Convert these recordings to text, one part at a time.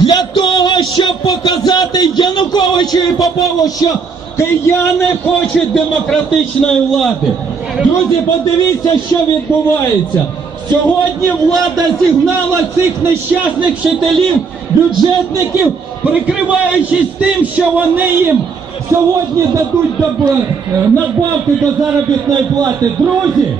для того, щоб показати Януковичу і Попову, що кияни хочуть демократичної влади. Друзі, подивіться, що відбувається. Сьогодні влада зігнала цих нещасних вчителів, бюджетників, прикриваючись тим, що вони їм сьогодні дадуть е, надбавки до заробітної плати. Друзі,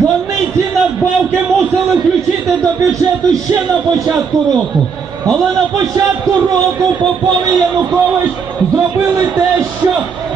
вони ці надбавки мусили включити до бюджету ще на початку року. Але на початку року Попов і Янукович зробили те, що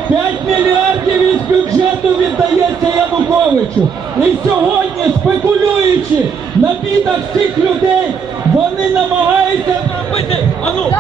5 мільярдів із бюджету віддається Януковичу. І сьогодні, спекулюючи на бідах цих людей, вони намагаються зробити. Ану,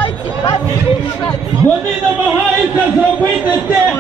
вони намагаються зробити те,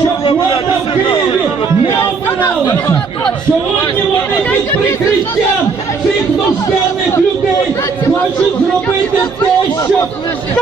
щоб влада в Києві не обиралася. Сьогодні вони під прикриттям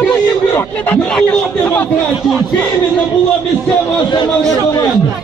Києві не було демократії, в Києві не було місцевого самоврядування.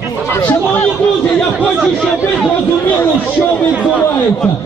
Шановні друзі, я хочу, щоб ви зрозуміли, що відбувається.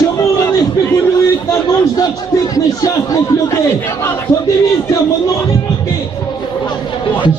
Чому вони спекулюють на нуждах тих нещасних людей? Подивіться, минулі роки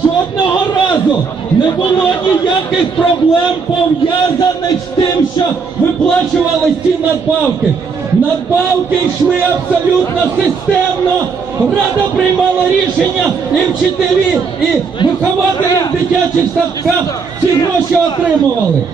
жодного разу не було ніяких проблем пов'язаних з тим, що виплачували ці надбавки. Надбавки йшли абсолютно системно. Рада приймала рішення, і вчителі, і вихователі в дитячих садках ці гроші отримували.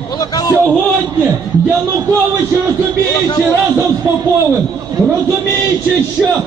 Сьогодні Янукович, розуміючи разом з Поповим, розуміючи, що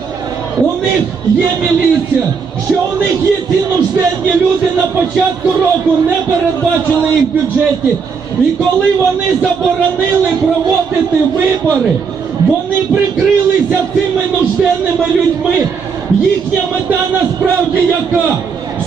у них є міліція, що у них є ці нужденні люди на початку року, не передбачили їх в бюджеті. І коли вони заборонили проводити вибори, вони прикрилися цими нужденними людьми. Їхня мета насправді яка?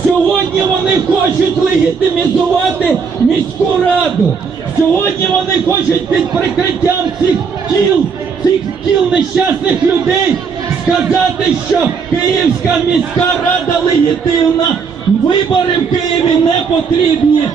Сьогодні вони хочуть легітимізувати міську раду. Сьогодні вони хочуть під прикриттям цих кіл, цих кіл нещасних людей сказати, що Київська міська рада легітимна, вибори в Києві не потрібні.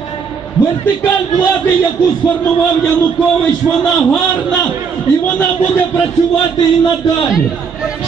Вертикаль влади, яку сформував Янукович, вона гарна і вона буде працювати і надалі.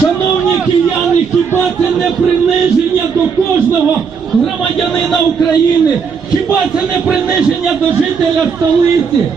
Шановні кияни, хіба це не приниження до кожного громадянина України? Хіба це не приниження до жителя столиці?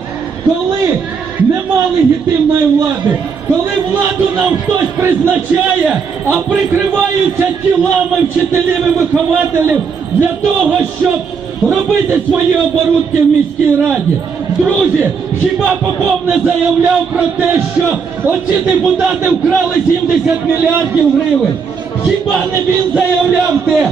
Коли нема легітимної влади, коли владу нам хтось призначає, а прикриваються тілами вчителів і вихователів для того, щоб робити свої оборудки в міській раді. Друзі, хіба Попов не заявляв про те, що оці депутати вкрали 70 мільярдів гривень? Хіба не він заявляв те?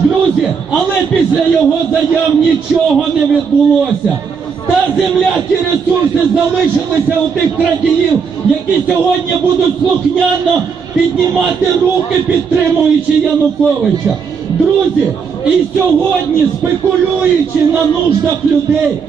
Друзі, але після його заяв нічого не відбулося. Та земля, ті ресурси залишилися у тих крадіїв, які сьогодні будуть слухняно піднімати руки, підтримуючи Януковича. Друзі, і сьогодні, спекулюючи на нуждах людей,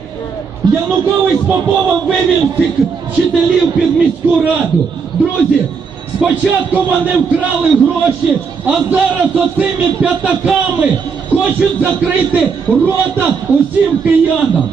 Янукович з Поповим вивів цих вчителів під міську раду. Друзі, спочатку вони вкрали гроші, а зараз оцими п'ятаками хочуть закрити рота усім киянам.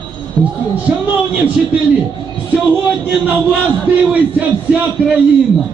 Шановні вчителі, сьогодні на вас дивиться вся країна.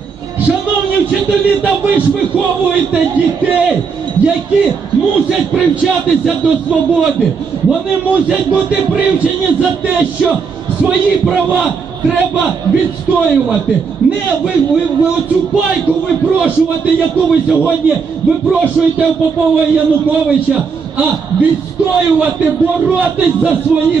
Шановні вчителі, та ви ж виховуєте дітей, які мусять привчатися до свободи. Вони мусять бути привчені за те, що свої права треба відстоювати. Не ви, ви, ви оцю пайку випрошувати, яку ви сьогодні випрошуєте у Попова Януковича, а відстоювати, боротись за свої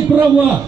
права.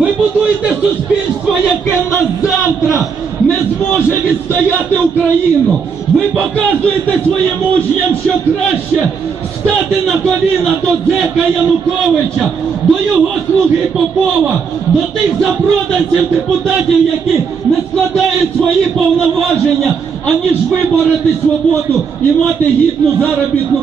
Ви будуєте суспільство, яке на завтра не зможе відстояти Україну. Ви показуєте своїм учням, що краще стати на коліна до Дзека Януковича, до його слуги Попова, до тих запроданців депутатів, які не складають свої повноваження, аніж вибороти свободу і мати гідну заробітну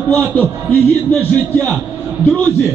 плату і гідне життя. Друзі,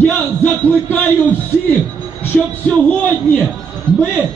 я закликаю всіх, щоб сьогодні ми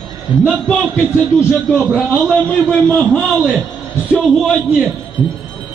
надбавки це дуже добре, але ми вимагали сьогодні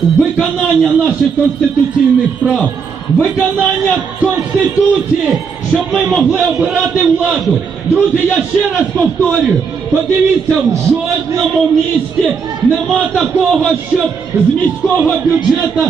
виконання наших конституційних прав, виконання конституції, щоб ми могли обирати владу. Друзі, я ще раз повторюю, Подивіться, в жодному місті нема такого, щоб з міського бюджету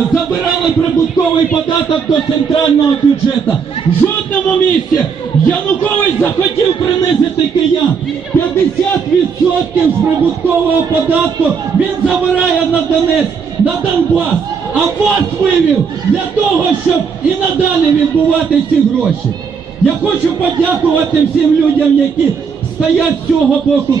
забирали прибутковий податок до центрального бюджету. В жодному місті Янукович захотів принизити киян. 50% з прибуткового податку він забирає на Донець, на Донбас. А вас вивів для того, щоб і надалі відбувати ці гроші. Я хочу подякувати всім людям, які стоять з цього боку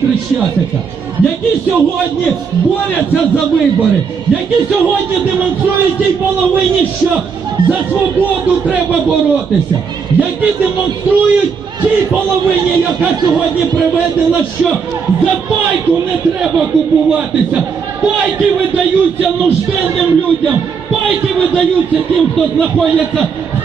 Хрещатика, які сьогодні борються за вибори, які сьогодні демонструють тій половині, що за свободу треба боротися, які демонструють тій половині, яка сьогодні приведена, що за пайку не треба купуватися. Пайки видаються нужденним людям, пайки видаються тим, хто знаходиться в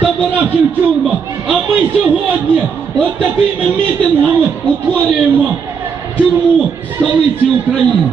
таборах і в тюрмах. А ми сьогодні от такими мітингами утворюємо тюрму в столиці України.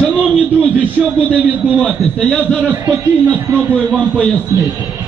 Шановні друзі, що буде відбуватися? Я зараз спокійно спробую вам пояснити.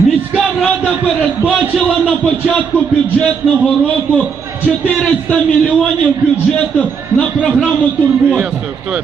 Міська рада передбачила на початку бюджетного року 400 мільйонів бюджету на програму Турбота.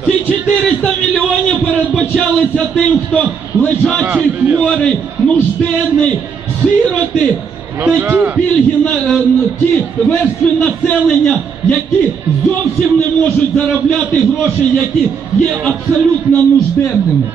Ці 400 мільйонів передбачалися тим, хто лежачий, хворий, нужденний, сироти. Ну Та ті пільги на е, ті верстви населення, які зовсім не можуть заробляти гроші, які є абсолютно нужденними.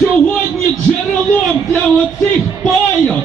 Сьогодні джерелом для оцих пайок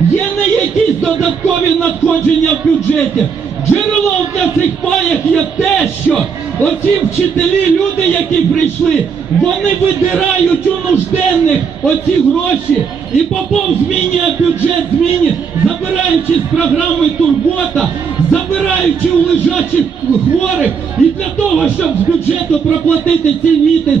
є не якісь додаткові надходження в бюджеті. Джерелом для цих паєк є те, що оці вчителі, люди, які прийшли, вони видирають у нужденних оці гроші. І Попов змінює бюджет, змінює, забираючи з програми Турбота, забираючи у лежачих хворих, і для того, щоб з бюджету проплатити ці мітинг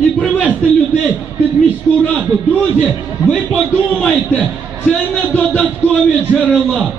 і привести людей під міську раду. Друзі, ви подумайте, це не додаткові джерела.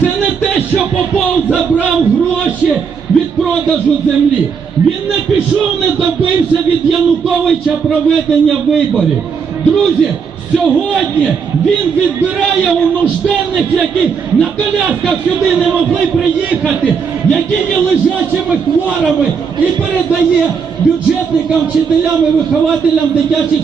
Це не те, що Попов забрав гроші від продажу землі. Він не пішов, не добився від Януковича проведення виборів. Друзі, сьогодні він відбирає у нужденних, які на колясках сюди не могли приїхати, які є лежачими хворими, і передає бюджетникам, вчителям і вихователям дитячих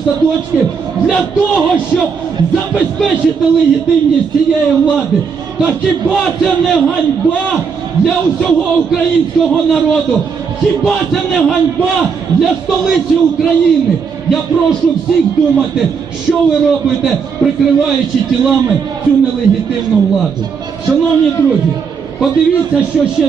садочків для того, щоб забезпечити легітимність цієї влади. Та хіба це не ганьба для усього українського народу? Хіба це не ганьба для столиці України? Я прошу всіх думати, що ви робите, прикриваючи тілами цю нелегітимну владу. Шановні друзі, подивіться, що ще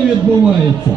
відбувається.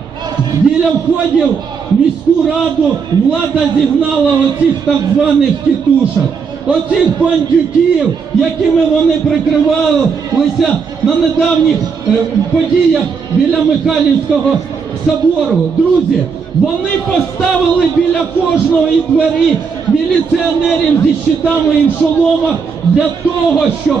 Біля входів в міську раду влада зігнала оцих так званих тітушок. Оцих бандюків, якими вони прикривалися на недавніх е, подіях біля Михайлівського собору. Друзі, вони поставили біля кожної двері міліціонерів зі щитами і в шоломах для того, щоб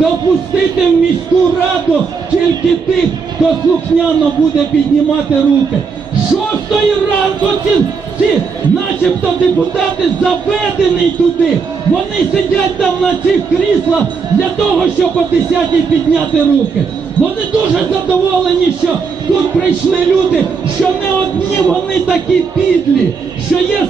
допустити в міську раду тільки тих, хто слухняно буде піднімати руки. Шостої ранку ці, ці начебто депутати заведені туди. Вони сидять там на цих кріслах для того, щоб о 10 підняти руки. Вони дуже задоволені, що тут прийшли люди, що не одні вони такі підлі, що є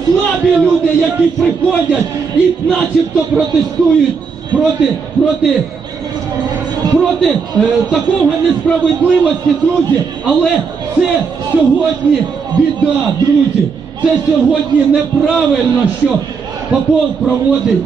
слабі люди, які приходять і начебто протестують проти, проти проти е, такого несправедливості, друзі, але це сьогодні біда, друзі. Це сьогодні неправильно, що Попов проводить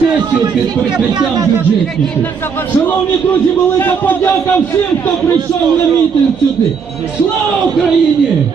сесію під прикриттям бюджетників. Шановні друзі, велика подяка всім, хто прийшов на мітинг сюди. Слава Україні!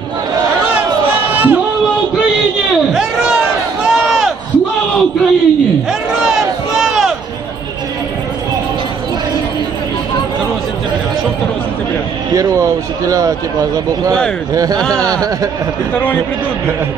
Слава Україні! Героям слава! Слава Україні! Героям слава! 2 сентября. Что 2 сентября? Первого учителя типа забухают. Пугают? А, и второго не придут, блядь.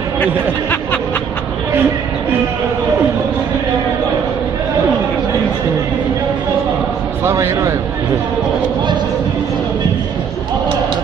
Слава героям.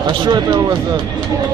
А что это у вас за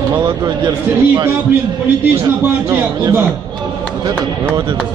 молодой дерзкий Сергій парень? Каплін, політична партія Ну, УДАР. Вот этот? Ну вот этот.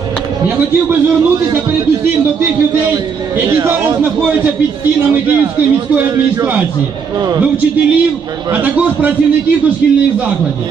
Я хотів би звернутися передусім до тих людей, які зараз знаходяться під стінами Київської міської адміністрації, до вчителів, а також працівників дошкільних закладів.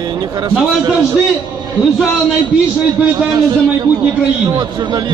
На вас завжди лежала найбільша відповідальність за майбутнє країни.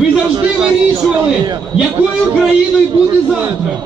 Ви завжди вирішували, якою країною буде завтра.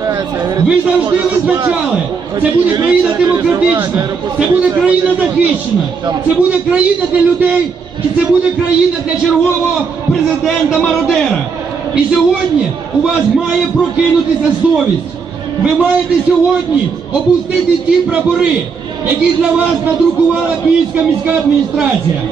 Ви завжди визначали, це буде країна демократична, це буде країна захищена, це буде країна для людей, чи це буде країна для чергового президента мародера. І сьогодні у вас має прокинутися совість. Ви маєте сьогодні опустити ті прапори, які для вас надрукувала Київська міська адміністрація,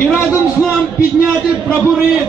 і разом з нами підняти прапори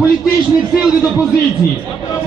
політичних сил від опозиції.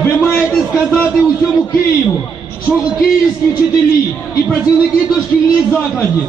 Ви маєте сказати усьому Києву, що київські вчителі і працівники дошкільних закладів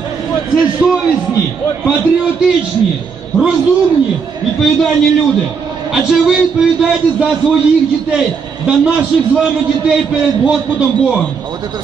це совісні, патріотичні, розумні, відповідальні люди. Адже ви відповідаєте за своїх дітей, за наших з вами дітей перед Господом Богом.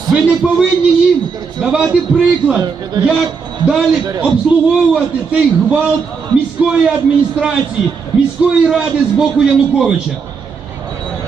Ви не повинні їм давати приклад, як далі обслуговувати цей гвалт міської адміністрації, міської ради з боку Януковича.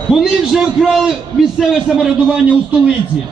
Вони вже вкрали місцеве самоврядування у столиці.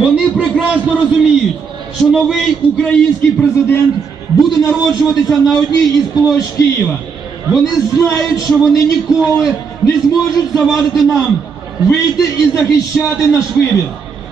Вони прекрасно розуміють, що новий український президент буде народжуватися на одній із площ Києва. Вони знають, що вони ніколи не зможуть завадити нам вийти і захищати наш вибір.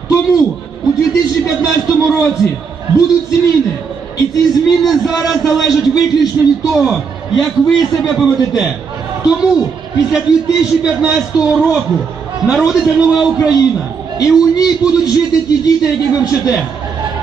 Тому у 2015 році будуть зміни. І ці зміни зараз залежать виключно від того, як ви себе поведете. Тому після 2015 року народиться нова Україна, і у ній будуть жити ті діти, які ви вчите.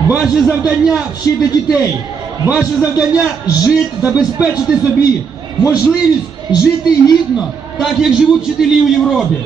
Ваше завдання вчити дітей. Ваше завдання жити, забезпечити собі можливість жити гідно, так як живуть вчителі у Європі.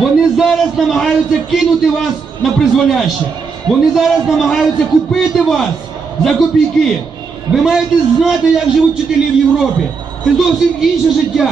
Вони зараз намагаються кинути вас на призволяще. Вони зараз намагаються купити вас за копійки. Ви маєте знати, як живуть вчителі в Європі. Це зовсім інше життя.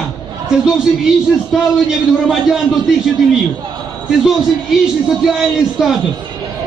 Це зовсім інше ставлення від громадян до тих вчителів. Це зовсім інший соціальний статус.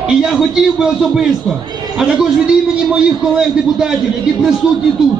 І я хотів би особисто, а також від імені моїх колег-депутатів, які присутні тут,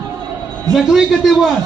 закликати вас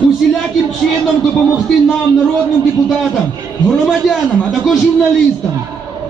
усіляким чином допомогти нам, народним депутатам, громадянам, а також журналістам,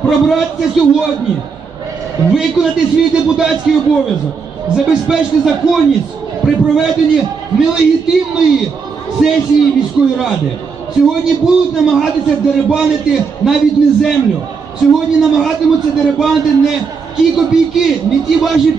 пробратися сьогодні, виконати свій депутатський обов'язок, забезпечити законність при проведенні нелегітимної сесії міської ради. Сьогодні будуть намагатися деребанити навіть не землю. Сьогодні намагатимуться деребанити не ті копійки, не ті ваші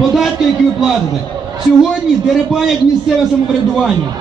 податки, які ви платите. Сьогодні деребанять місцеве самоврядування.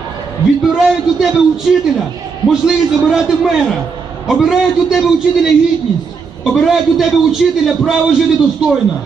Відбирають у тебе учителя можливість обирати мера. Обирають у тебе учителя гідність. Обирають у тебе учителя право жити достойно.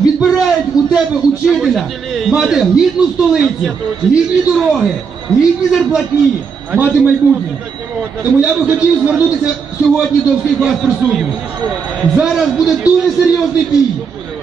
Відбирають у тебе учителя мати гідну столицю, гідні дороги, гідні зарплатні, мати майбутнє. Тому я би хотів звернутися сьогодні до всіх вас присутніх. Зараз буде дуже серйозний бій,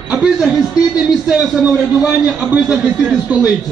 аби захистити місцеве самоврядування, аби захистити столицю.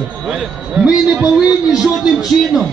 Ми не повинні жодним чином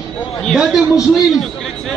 дати можливість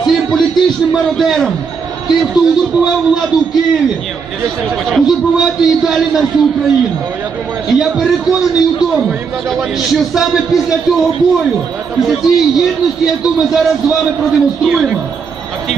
цим політичним мародерам, тим, хто узурпував владу в Києві, узурпувати і далі на всю Україну. І я переконаний у тому, що саме після цього бою, після цієї єдності, яку ми зараз з вами продемонструємо,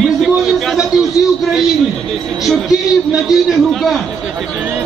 ми зможемо сказати усій Україні, що Київ в надійних руках.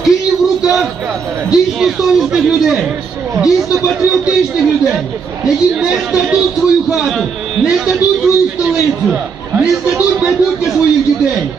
Київ руках дійсно совісних людей, дійсно патріотичних людей, які не здадуть свою хату, не здадуть свою столицю, не здадуть майбутнє своїх дітей.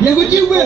Я хотів би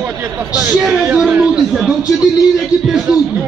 ще раз звернутися до вчителів, які присутні.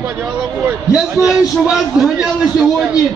Я знаю, що вас зганяли сьогодні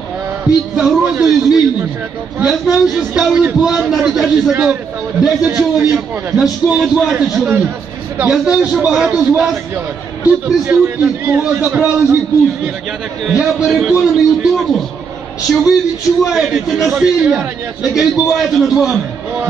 під загрозою звільнення. Я знаю, що ставили план на дитячий садок 10 чоловік, на школу 20 чоловік. Я знаю, що багато з вас тут присутні, кого забрали з відпустки. Я переконаний у тому, що ви відчуваєте це насилля, яке відбувається над вами.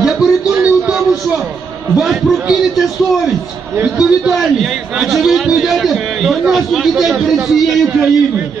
Я переконаний у тому, що вас прокинеться совість, відповідальність, адже ви відповідаєте за наших дітей перед цією країною.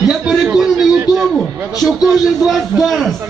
Я переконаний у тому, що кожен з вас зараз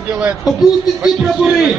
опустить ті прапори,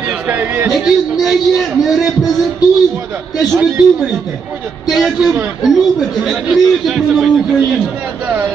які не є, не репрезентують те, що ви думаєте, те, як ви любите, як мрієте про нову Україну.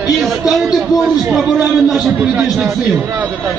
І станете поруч з прапорами наших політичних сил.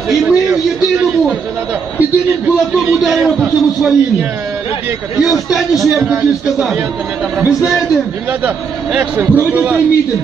І ми в єдиному, єдиним кулаком ударимо по цьому свавіллю. І останнє, що я б хотів сказати. Ви знаєте, цей мітинг,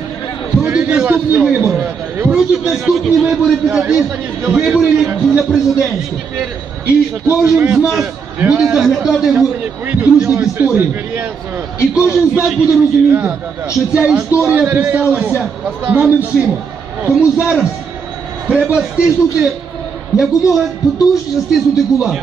пройдуть наступні вибори. Пройдуть наступні вибори після тих виборів для президентських. І кожен з нас буде заглядати в підручник історії. І кожен з нас буде розуміти, що ця історія писалася нами всіма. Тому зараз треба стиснути, якомога потужніше стиснути кулак.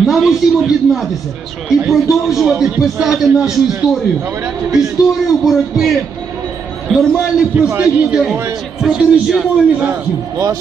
Нам усім об'єднатися і продовжувати писати нашу історію. Історію боротьби нормальних простих людей. Проти режиму олігархів,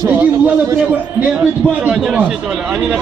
яким влада треба не аби дбати про вас,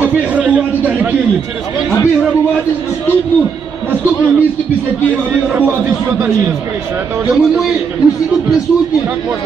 аби грабувати далі Київ, аби грабувати наступну, наступне місто після Києва, аби грабувати всю Україну. Тому ми усі тут присутні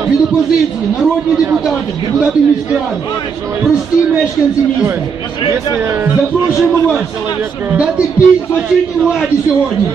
від опозиції, народні депутати, депутати міськради, прості мешканці міста. Запрошуємо вас дати бій злочинній владі сьогодні.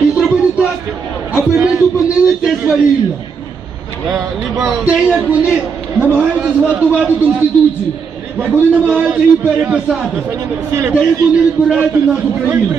І зробити так, аби ми зупинили це свавілля. Те, як вони намагаються зґвалтувати Конституцію, як вони намагаються її переписати, те, як вони відбирають у нас Україну.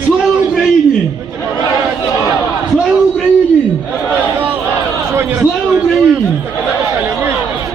Слава Україні! Слава Україні! Слава? Україні!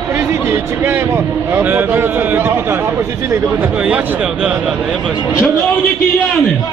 Президії чекаємо е, Е, е, оцінки депутатів. опозиційних депутатів. Я читав, да, да, да, я бачу. Шановні кияни!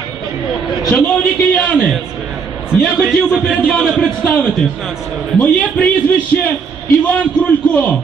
Шановні кияни! Я хотів би перед вами представити. Моє прізвище Іван Крулько.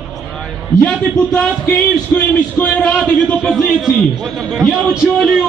Я депутат Київської міської ради від опозиції. Я очолюю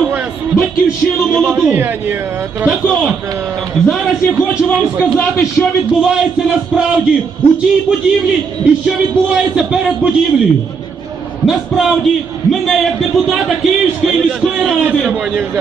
батьківщину молоду. Так от, зараз я хочу вам сказати, що відбувається насправді у тій будівлі і що відбувається перед будівлею. Насправді, мене як депутата Київської міської ради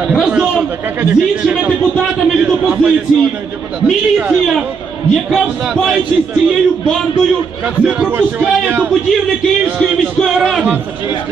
разом з іншими депутатами від опозиції, міліція, яка в спайці з цією бандою не пропускає до будівлі Київської міської ради.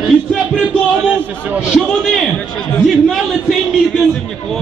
І це при тому, що вони зігнали цей мітинг,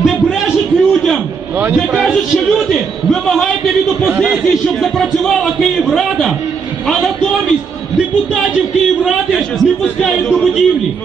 де брежуть людям, де кажуть, що люди. вимагайте від опозиції, щоб запрацювала Київрада, а натомість депутатів Київради не пускають до будівлі.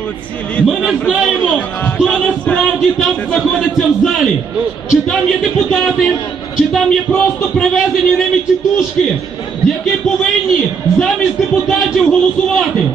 Ми не знаємо, хто насправді там знаходиться в залі. Чи там є депутати, чи там є просто привезені ними тітушки, які повинні замість депутатів голосувати.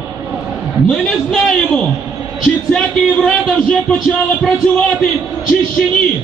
Ми не знаємо, чи ця Київрада вже почала працювати, чи ще ні.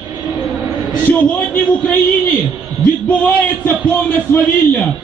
Сьогодні в Україні відбувається повне свавілля,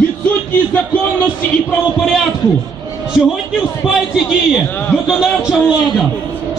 відсутність законності і правопорядку. Сьогодні в спайці діє виконавча влада,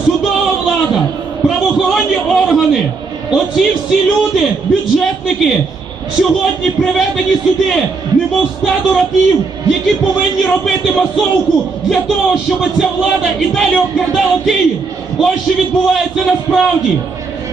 судова влада, правоохоронні органи. Оці всі люди, бюджетники, сьогодні приведені сюди, немов стадо рабів, які повинні робити масовку для того, щоб ця влада і далі обкрадала Київ. Ось що відбувається насправді.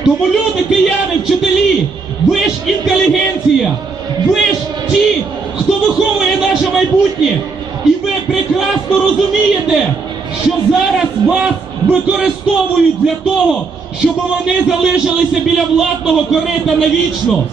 Тому люди, кияни, вчителі, ви ж інтелігенція, ви ж ті, хто виховує наше майбутнє. І ви прекрасно розумієте, що зараз вас використовують для того, щоб вони залишилися біля владного корита навічно.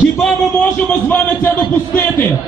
Хіба ми можемо з вами це допустити?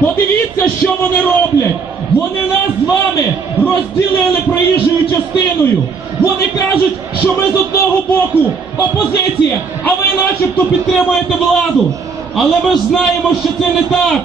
Подивіться, що вони роблять. Вони нас з вами розділили проїжджою частиною. Вони кажуть, що ми з одного боку опозиція, а ви начебто підтримуєте владу. Але ми ж знаємо, що це не так.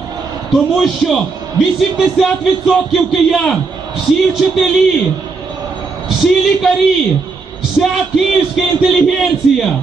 Тому що 80% киян, всі вчителі, всі лікарі, вся київська інтелігенція,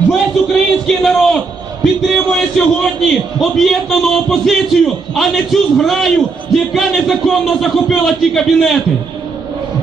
весь український народ підтримує сьогодні об'єднану опозицію, а не цю зграю, яка незаконно захопила ті кабінети.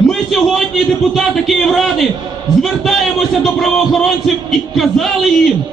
Ми сьогодні, депутати Київради, звертаємося до правоохоронців і казали їм,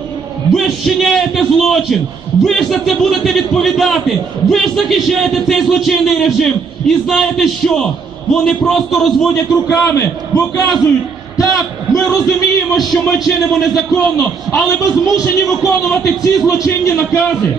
ви вчиняєте злочин, ви ж за це будете відповідати, ви ж захищаєте цей злочинний режим. І знаєте що? Вони просто розводять руками, бо кажуть, так, ми розуміємо, що ми чинимо незаконно, але ми змушені виконувати ці злочинні накази.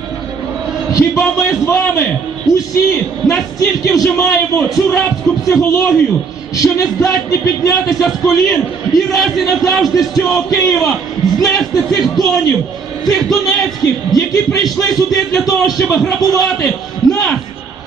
Хіба ми з вами усі настільки вже маємо цю рабську психологію, що не здатні піднятися з колін і раз і назавжди з цього Києва знести цих донів, цих донецьких, які прийшли сюди для того, щоб грабувати нас,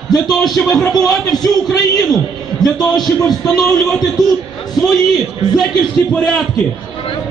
для того, щоб грабувати всю Україну, для того, щоб встановлювати тут свої зеківські порядки.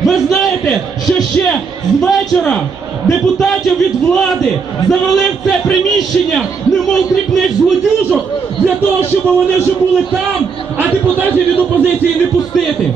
Ви знаєте, що ще з вечора депутатів від влади завели в це приміщення, немов дрібних злодюжок, для того, щоб вони вже були там, а депутатів від опозиції не пустити.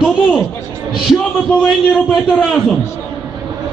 Тому що ми повинні робити разом?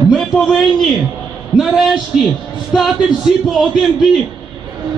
Ми повинні нарешті стати всі по один бік.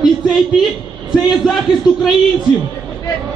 І цей бік це є захист українців,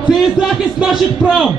це є захист наших прав,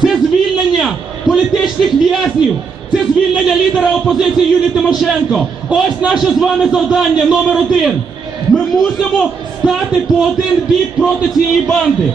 це звільнення політичних в'язнів, це звільнення лідера опозиції Юлії Тимошенко. Ось наше з вами завдання номер один. Ми мусимо стати по один бік проти цієї банди.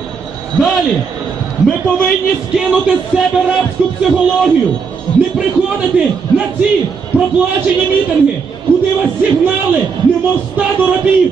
Далі ми повинні скинути з себе рабську психологію, не приходити на ці проплачені мітинги, куди вас сигнали, немов стадо рабів.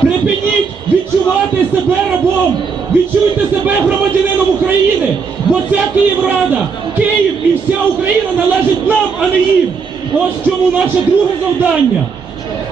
Припиніть відчувати себе рабом, відчуйте себе громадянином України, бо ця Київрада, Київ і вся Україна належить нам, а не їм. Ось чому наше друге завдання.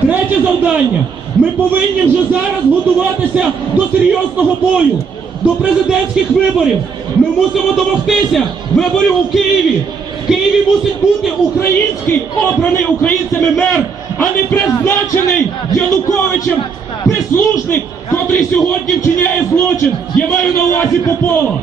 Третє завдання. Ми повинні вже зараз готуватися до серйозного бою, до президентських виборів. Ми мусимо домогтися виборів у Києві. В Києві мусить бути український обраний українцями мер, а не призначений Януковичем прислужник, котрий сьогодні вчиняє злочин. Я маю на увазі Попова.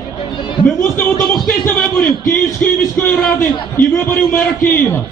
Ми мусимо домогтися виборів Київської міської ради і виборів мера Києва.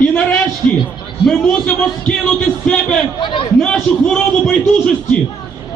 І нарешті ми мусимо скинути з себе нашу хворобу байдужості.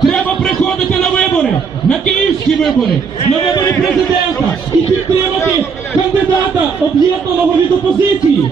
Треба приходити на вибори, на київські вибори, на вибори президента і підтримати кандидата об'єднаного від опозиції.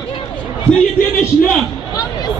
Це єдиний шлях.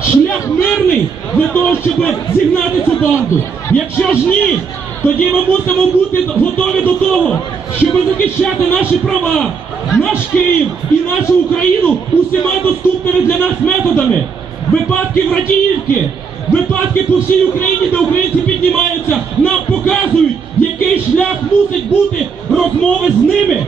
Шлях мирний для того, щоб зігнати цю банду. Якщо ж ні, тоді ми мусимо бути готові до того, щоб захищати наші права, наш Київ і нашу Україну усіма доступними для нас методами. Випадки в Радіївки, випадки по всій Україні, де українці піднімаються, нам показують, який шлях мусить бути розмови з ними,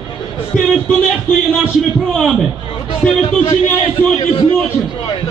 з тими, хто нехтує нашими правами, з хто вчиняє сьогодні злочин.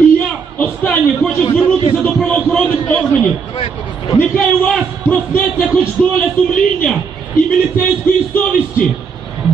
І я останнє хочу звернутися до правоохоронних органів. Нехай у вас проснеться хоч доля сумління і міліцейської совісті.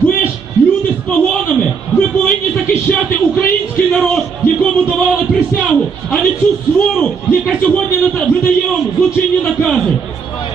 Ви ж люди з погонами, ви повинні захищати український народ, якому давали присягу, а не цю свору, яка сьогодні видає вам злочинні накази.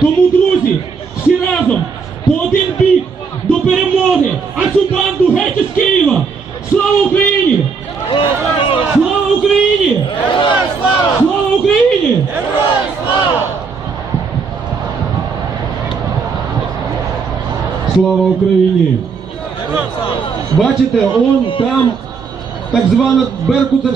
Тому, друзі, всі разом по один бік до перемоги, а цю банду геть із Києва! Слава Україні! Слава Україні! Слава Україні! Слава Україні! Бачите, он там так звана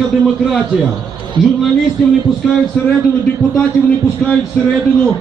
беркутовська демократія. Журналістів не пускають всередину, депутатів не пускають всередину,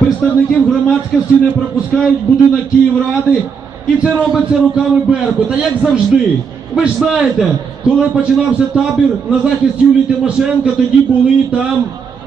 представників громадськості не пропускають будинок Київради. І це робиться руками Беркута, як завжди. Ви ж знаєте, коли починався табір на захист Юлії Тимошенко, тоді були там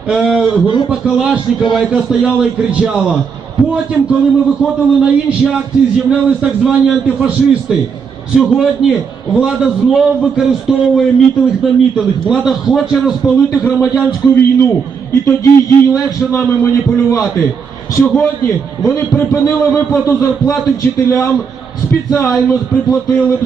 е, група Калашникова, яка стояла і кричала. Потім, коли ми виходили на інші акції, з'являлись так звані антифашисти. Сьогодні влада знову використовує мітинг на мітинг. Влада хоче розпалити громадянську війну, і тоді їй легше нами маніпулювати. Сьогодні вони припинили виплату зарплати вчителям, спеціально приплатили,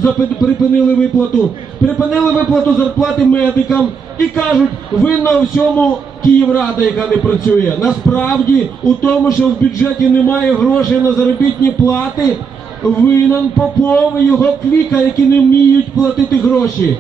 припинили виплату, припинили виплату зарплати медикам і кажуть, винна у всьому Київрада, яка не працює. Насправді у тому, що в бюджеті немає грошей на заробітні плати, винен Попов його кліка, які не вміють платити гроші.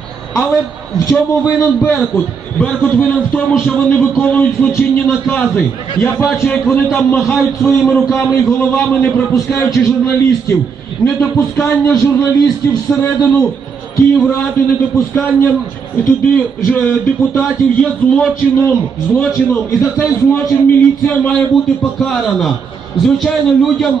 Але в чому винен Беркут? Беркут винен в тому, що вони виконують злочинні накази. Я бачу, як вони там махають своїми руками і головами, не пропускаючи журналістів. Недопускання журналістів всередину Київради, недопускання туди е, депутатів є злочином. Злочином. І за цей злочин міліція має бути покарана. Звичайно, людям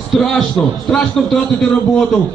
Страшно, страшно втратити роботу.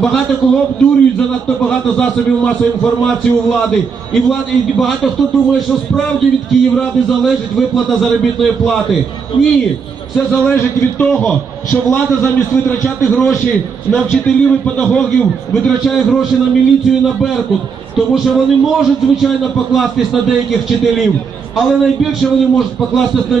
Багато кого обдурюють занадто багато засобів масової інформації у влади. І влади і багато хто думає, що справді від Київради залежить виплата заробітної плати. Ні, все залежить від того, що влада замість витрачати гроші на вчителів і педагогів витрачає гроші на міліцію і на Беркут. Тому що вони можуть, звичайно, покластись на деяких вчителів, але найбільше вони можуть покластись на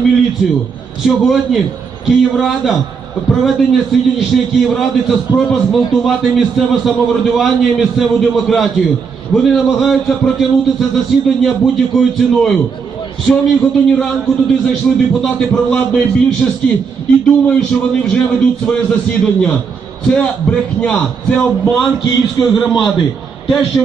міліцію. Сьогодні Київрада, проведення сьогоднішньої Київради це спроба зґвалтувати місцеве самоврядування і місцеву демократію. Вони намагаються протягнути це засідання будь-якою ціною. В сьомій годині ранку туди зайшли депутати провладної більшості і думають, що вони вже ведуть своє засідання. Це брехня, це обман київської громади. Те, що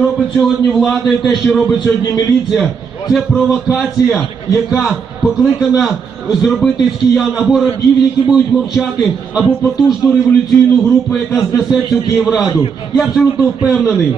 робить сьогодні влада, і те, що робить сьогодні міліція, це провокація, яка покликана зробити з киян або рабів, які будуть мовчати, або потужну революційну групу, яка знесе цю Київраду. Я абсолютно впевнений,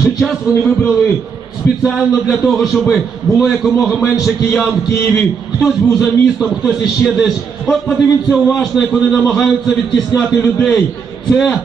що час вони вибрали спеціально для того, щоб було якомога менше киян в Києві. Хтось був за містом, хтось іще десь. От подивіться уважно, як вони намагаються відтісняти людей. Це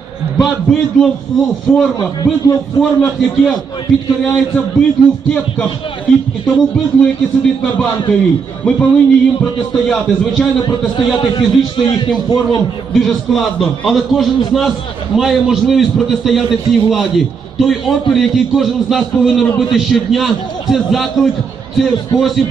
бидло в формах, бидло в формах, яке підкоряється бидлу в кепках, і, і тому бидлу, яке сидить на банковій. Ми повинні їм протистояти. Звичайно, протистояти фізично їхнім формам дуже складно, але кожен з нас має можливість протистояти цій владі. Той опір, який кожен з нас повинен робити щодня, це заклик, це спосіб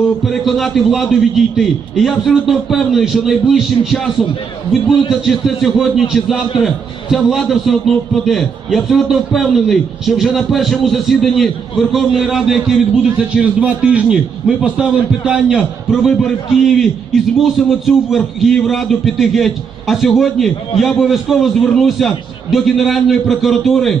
переконати владу відійти. І я абсолютно впевнений, що найближчим часом відбудеться чи це сьогодні, чи завтра, ця влада все одно впаде. Я абсолютно впевнений, що вже на першому засіданні Верховної Ради, яке відбудеться через два тижні, ми поставимо питання про вибори в Києві і змусимо цю Київраду піти геть. А сьогодні я обов'язково звернуся до Генеральної прокуратури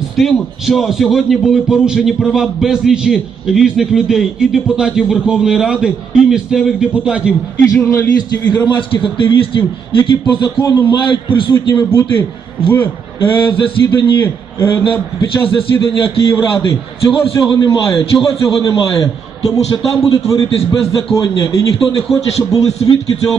з тим, що сьогодні були порушені права безлічі різних людей, і депутатів Верховної Ради, і місцевих депутатів, і журналістів, і громадських активістів, які по закону мають присутніми бути в е, засіданні е, на під час засідання Київради. Цього всього немає. Чого цього немає? Тому що там буде творитись беззаконня, і ніхто не хоче, щоб були свідки цього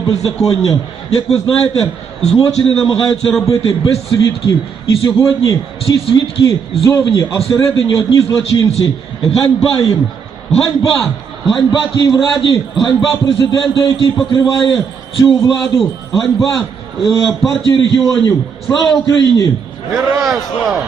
беззаконня. Як ви знаєте, злочини намагаються робити без свідків. І сьогодні всі свідки зовні, а всередині одні злочинці. Ганьба їм! Ганьба! Ганьба Київраді, ганьба президенту, який покриває цю владу, ганьба е, партії регіонів. Слава Україні! Героям слава!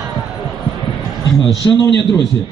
Шановні друзі,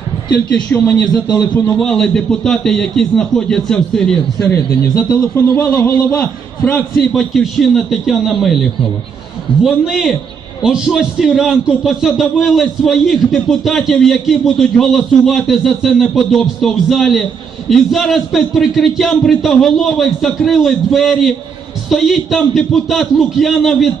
тільки що мені зателефонували депутати, які знаходяться всеред- всередині. Зателефонувала голова фракції Батьківщина Тетяна Меліхова. Вони о 6 ранку посадовили своїх депутатів, які будуть голосувати за це неподобство в залі. І зараз під прикриттям бритоголових закрили двері. Стоїть там депутат Лук'янов від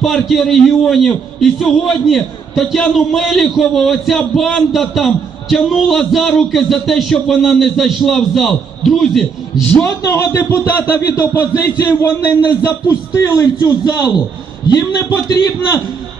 партії регіонів. І сьогодні Тетяну Меліхову, оця банда там тягнула за руки за те, щоб вона не зайшла в зал. Друзі, жодного депутата від опозиції вони не запустили в цю залу. Їм не потрібно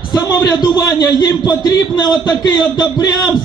самоврядування, їм потрібне отакий от добрямс,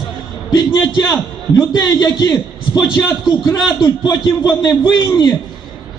підняття людей, які спочатку крадуть, потім вони винні.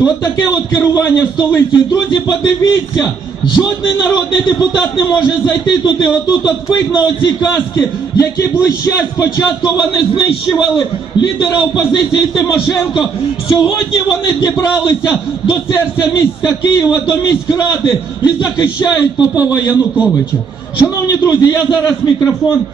От таке от керування столицею. Друзі, подивіться, жодний народний депутат не може зайти туди. Отут от видно оці каски, які блищать. Спочатку вони знищували лідера опозиції Тимошенко. Сьогодні вони дібралися до серця міста Києва, до міськради і захищають Попова Януковича. Шановні друзі, я зараз мікрофон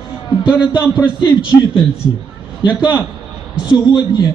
передам простій вчительці, яка сьогодні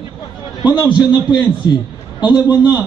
вона вже на пенсії, але вона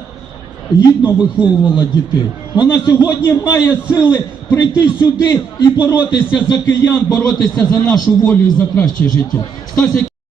гідно виховувала дітей. Вона сьогодні має сили прийти сюди і боротися за киян, боротися за нашу волю і за краще життя.